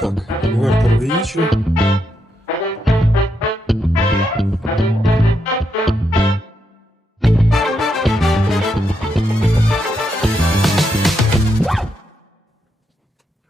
Так, інвертор виїчив.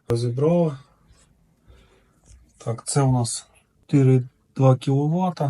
Розібрали. Так, це у нас 4,2 кВт.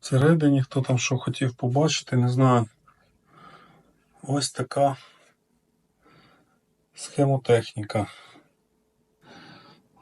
Всередині, хто там що хотів побачити, не знаю. Ось така схемотехніка.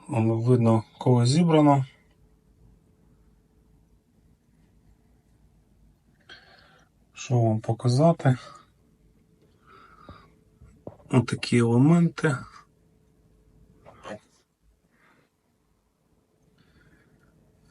Видно, коли зібрано. Що вам показати? Отакі елементи.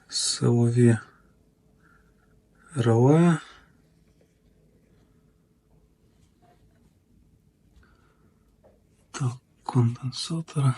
Силові реле. Так, конденсатори.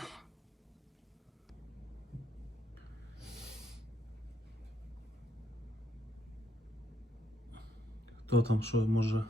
Хто там що може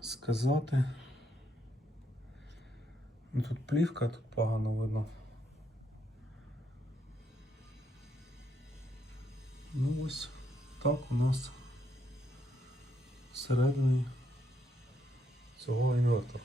сказати? Ну, Тут плівка, тут погано видно. Ну ось так у нас всередині цього інвертора.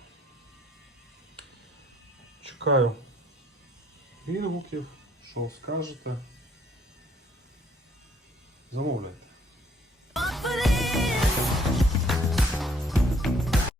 Чекаю відгуків, що скажете. Замовляйте.